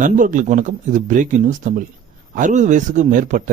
நண்பர்களுக்கு வணக்கம். இது பிரேக்கிங் நியூஸ் தமிழ். அறுபது வயசுக்கு மேற்பட்ட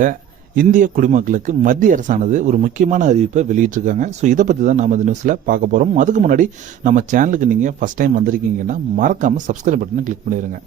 இந்திய குடிமக்களுக்கு மத்திய அரசானது ஒரு முக்கியமான அறிவிப்பை வெளியிட்டிருக்காங்க. ஸோ இதை பற்றி தான் நம்ம இந்த நியூஸில் பார்க்க போகிறோம் அதுக்கு முன்னாடி நம்ம சேனலுக்கு நீங்கள் ஃபஸ்ட் டைம் வந்திருக்கீங்கன்னா மறக்காமல் சப்ஸ்கிரைப் பட்டனை கிளிக் பண்ணிடுங்க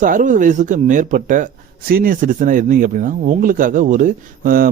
ஸோ அறுபது வயசுக்கு மேற்பட்ட சீனியர் சிட்டிசனாக இருந்தீங்க அப்படின்னா உங்களுக்காக ஒரு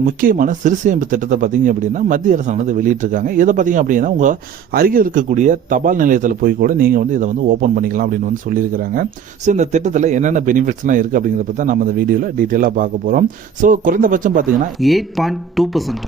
முக்கியமான சிறுசேமிப்பு திட்டத்தை பார்த்தீங்க அப்படின்னா மத்திய அரசானது வெளியிட்டிருக்காங்க. இதை பார்த்தீங்க அப்படின்னா உங்கள் அருகில் இருக்கக்கூடிய தபால் நிலையத்தில் போய் கூட நீங்கள் வந்து இதை வந்து ஓப்பன் பண்ணிக்கலாம் அப்படின்னு வந்து சொல்லியிருக்கிறாங்க. ஸோ இந்த திட்டத்தில் என்னென்ன பெனிஃபிட்ஸ்லாம் இருக்குது அப்படிங்கிறத பற்றி நம்ம இந்த வீடியோவில் டீட்டெயிலாக பார்க்க போகிறோம் ஸோ குறைந்தபட்சம் பார்த்தீங்கன்னா எயிட் பாயிண்ட் டூ பர்சன்ட்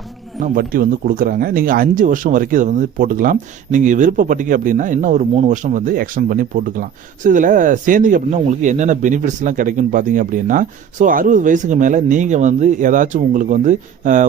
வட்டி வந்து கொடுக்குறாங்க? நீங்கள் அஞ்சு வருஷம் வரைக்கும் இதை வந்து போட்டுக்கலாம். நீங்கள் விருப்பப்பட்டீங்க அப்படின்னா இன்னும் ஒரு மூணு வருஷம் வந்து எக்ஸ்டெண்ட் பண்ணி போட்டுக்கலாம். ஸோ இதில் சேர்ந்தீங்க அப்படின்னா உங்களுக்கு என்னென்ன பெனிஃபிட்ஸ்லாம் கிடைக்கும்னு பார்த்தீங்க அப்படின்னா ஸோ அறுபது வயசுக்கு மேலே நீங்கள் வந்து ஏதாச்சும் உங்களுக்கு வந்து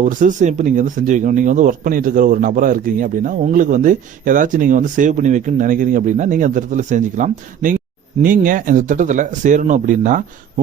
ஒரு சிறு சேமிப்பு நீங்கள் வந்து செஞ்சு வைக்கணும். நீங்கள் வந்து ஒர்க் பண்ணிட்டு இருக்கிற ஒரு நபராக இருக்கீங்க அப்படின்னா உங்களுக்கு வந்து ஏதாச்சும் நீங்கள் வந்து சேவ் பண்ணி வைக்கணும்னு நினைக்கிறீங்க அப்படின்னா நீங்கள் அந்த இடத்துல செஞ்சுக்கலாம். நீங்கள் நீங்க இந்த திட்டத்துல சேரணும் அப்படின்னா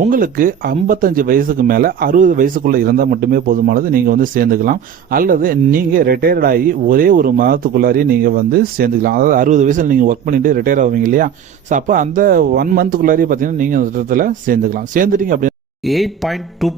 உங்களுக்கு 55 வயசுக்கு மேல அறுபது வயசுக்குள்ள இருந்தா மட்டுமே போதுமானது நீங்க வந்து சேர்ந்துக்கலாம். அல்லது நீங்க ரிட்டையர்ட் ஆகி ஒரே ஒரு மாதத்துக்குள்ளாரியே நீங்க வந்து சேர்ந்துக்கலாம். அதாவது அறுபது வயசுல நீங்க ஒர்க் பண்ணிட்டு ரிட்டையர் ஆவீங்க இல்லையா? ஸோ அப்போ அந்த ஒன் மந்த்துக்குள்ளாரே பார்த்தீங்கன்னா நீங்க இந்த திட்டத்துல சேர்ந்துக்கலாம். சேர்ந்துட்டீங்க அப்படின்னு எயிட் பாயிண்ட் டூ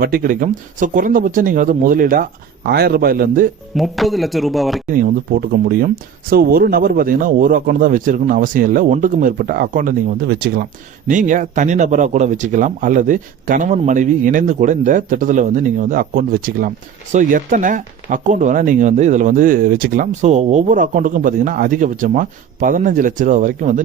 வட்டி கிடைக்கும். ஸோ குறைந்தபட்சம் நீங்கள் வந்து முதலீடாக ஆயிரம் ரூபாயிலேருந்து முப்பது லட்சம் ரூபாய் வரைக்கும் நீங்கள் வந்து போட்டுக்க முடியும். ஸோ ஒரு நபர் பார்த்தீங்கன்னா ஒரு அக்கௌண்ட் தான் வச்சிருக்கணும்னு அவசியம் இல்லை. ஒன்றுக்கு மேற்பட்ட அக்கௌண்ட்டை நீங்கள் வந்து வச்சுக்கலாம். நீங்கள் தனிநபராக கூட வச்சுக்கலாம். அல்லது கணவன் மனைவி இணைந்து கூட இந்த திட்டத்தில் வந்து நீங்கள் வந்து அக்கௌண்ட் வச்சுக்கலாம். ஸோ எத்தனை அக்கௌண்ட் வேணால் நீங்கள் வந்து இதில் வந்து வச்சுக்கலாம். ஸோ ஒவ்வொரு அக்கௌண்ட்டுக்கும் பார்த்தீங்கன்னா அதிகபட்சமாக பதினஞ்சு லட்ச ரூபா வரைக்கும் வந்து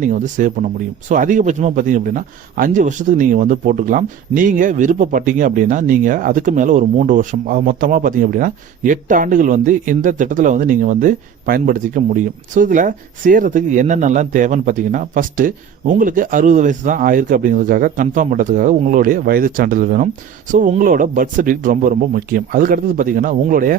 நீங்கள் வந்து சேவ் பண்ண முடியும். ஸோ அதிகபட்சமாக பார்த்தீங்க அப்படின்னா அஞ்சு வருஷத்துக்கு நீங்கள் வந்து போட்டுக்கலாம். நீங்கள் விருப்பப்பட்டீங்க அப்படின்னா நீங்கள் அதுக்கு மேலே ஒரு மூன்று வருஷம் மொத்தமாக பார்த்தீங்க அப்படின்னா எட்டு ஆண்டுகள் வந்து இந்த திட்டத்தில் வந்து நீங்கள் வந்து பயன்படுத்திக்க முடியும். ஸோ இதில் சேர்கிறதுக்கு என்னென்னலாம் தேவைன்னு பார்த்தீங்கன்னா ஃபஸ்ட்டு உங்களுக்கு அறுபது வயசு தான் ஆயிருக்கு அப்படிங்கிறதுக்காக கன்ஃபார்ம் பண்ணுறதுக்காக உங்களுடைய வயது சான்றிதழ் வேணும். ஸோ உங்களோட பர்த் சர்டிஃபிகேட் ரொம்ப ரொம்ப முக்கியம். அதுக்கு அடுத்தது பார்த்தீங்கன்னா உங்களுடைய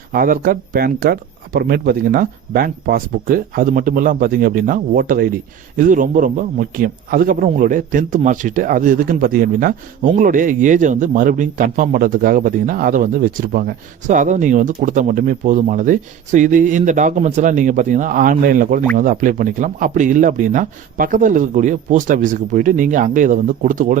आधार कार्ड पैन कार्ड அப்புறமேட்டு பார்த்தீங்கன்னா பேங்க் பாஸ்புக்கு அது மட்டும் இல்லாமல் பார்த்தீங்க அப்படின்னா ஓட்டர் ஐடி இது ரொம்ப ரொம்ப முக்கியம். அதுக்கப்புறம் உங்களுடைய டென்த் மார்க் ஷீட்டு அது எதுக்குன்னு பார்த்தீங்க அப்படின்னா உங்களுடைய ஏஜை வந்து மறுபடியும் கன்ஃபார்ம் பண்ணுறதுக்காக பார்த்தீங்கன்னா அதை வந்து வச்சுருப்பாங்க. ஸோ அதை நீங்கள் வந்து கொடுத்தா மட்டுமே போதுமானது. ஸோ இது இந்த டாக்குமெண்ட்ஸ் எல்லாம் நீங்கள் பார்த்தீங்கன்னா ஆன்லைனில் கூட நீங்கள் வந்து அப்ளை பண்ணிக்கலாம். அப்படி இல்லை அப்படின்னா பக்கத்தில் இருக்கக்கூடிய போஸ்ட் ஆஃபீஸுக்கு போயிட்டு நீங்கள் அங்கே இதை வந்து கொடுத்து கூட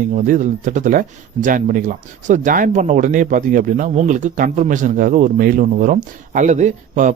நீங்கள் வந்து இதில் திட்டத்தில் ஜாயின் பண்ணிக்கலாம். ஸோ ஜாயின் பண்ண உடனே பார்த்தீங்க அப்படின்னா உங்களுக்கு கன்ஃபர்மேஷனுக்காக ஒரு மெயில் ஒன்று வரும். அல்லது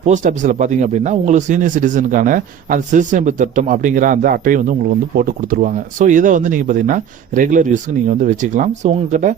போஸ்ட் ஆஃபீஸில் பார்த்தீங்க அப்படின்னா உங்களுக்கு சீனியர் சிட்டிசனுக்கான அந்த சிறுசேமிப்பு திட்டம் அப்படிங்கிற அந்த அட்டையை வந்து உங்களுக்கு வந்து போட்டு கொடுத்துருவாங்க. ஸோ இதை வந்து நீங்கள் பார்த்தீங்கன்னா ரெகுலர் யூஸ்க்கு நீங்கள் வந்து வச்சுக்கலாம். ஸோ உங்ககிட்ட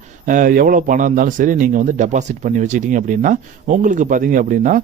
எவ்வளோ பணம் இருந்தாலும் சரி நீங்கள் வந்து டெபாசிட் பண்ணி வச்சுட்டீங்க அப்படின்னா உங்களுக்கு பார்த்தீங்க அப்படின்னா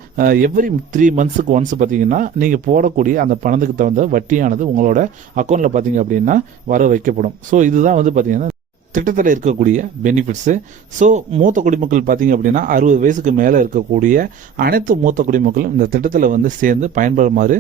எவ்ரி த்ரீ மந்த்ஸுக்கு ஒன்ஸ் பார்த்தீங்கன்னா நீங்கள் போடக்கூடிய அந்த பணத்துக்கு தகுந்த வட்டியானது உங்களோட அக்கௌண்ட்டில் பார்த்தீங்க அப்படின்னா வர வைக்கப்படும். ஸோ இதுதான் வந்து பார்த்தீங்கன்னா திட்டத்தில் இருக்கக்கூடிய பெனிஃபிட்ஸு ஸோ மூத்த குடிமக்கள் பார்த்தீங்க அப்படின்னா அறுபது வயசுக்கு மேலே இருக்கக்கூடிய அனைத்து மூத்த குடிமக்களும் இந்த திட்டத்தில் வந்து சேர்ந்து பயன்படுமாறு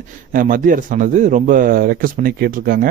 மத்திய அரசானது ரொம்ப ரெக்வஸ்ட் பண்ணி கேட்டிருக்காங்க.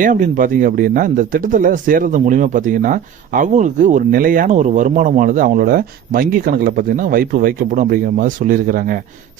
ஏன் அப்படின்னு பார்த்தீங்க அப்படின்னா இந்த திட்டத்தில் சேர்றது மூலிமா பார்த்தீங்கன்னா அவங்களுக்கு ஒரு நிலையான ஒரு வருமானமானது அவங்களோட வங்கி கணக்கில் பார்த்தீங்கன்னா வைப்பு வைக்கப்படும் அப்படிங்கிற மாதிரி சொல்லியிருக்கிறாங்க.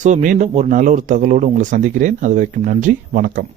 ஸோ மீண்டும் ஒரு நல்ல ஒரு தகவலோடு உங்களை சந்திக்கிறேன். அது வரைக்கும் நன்றி வணக்கம்.